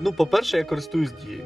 Ну, по-перше, я користуюсь дією.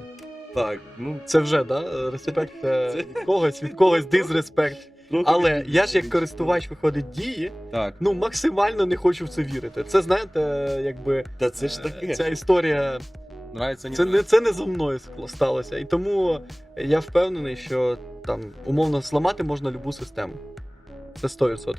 Так, ну Це вже, да? Респект е, Це- від когось, від когось дизреспект. Але я ж як користувач виходить дії, Так, ну максимально не хочу в це вірити. Це знаєте, якби та це ж е, таке. ця історія. Нравиться, не Це не це не зо мною сталося. І тому я впевнений, що там умовно зламати можна любу систему. Це 100%.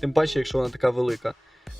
Тим паче, якщо вона така велика.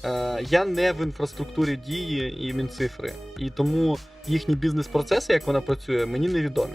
Е, я не в інфраструктурі дії і мінцифри. І тому їхні бізнес-процеси, як вона працює, мені невідомі.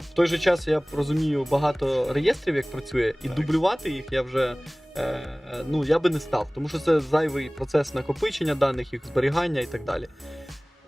В той же час я розумію багато реєстрів, як працює, і Так. дублювати їх я вже е, ну, я би не став, тому що це зайвий процес накопичення даних, їх зберігання і так далі.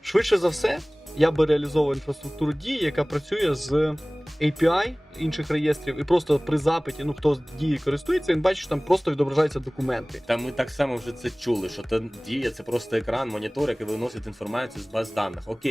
Швидше за все, я би реалізовував інфраструктуру дії, яка працює з API інших реєстрів, і просто при запиті, ну хто дії користується, він бачить, що там просто відображаються документи. Та ми так само вже це чули, що та дія це просто екран, монітор, який виносить інформацію з баз даних. Окей.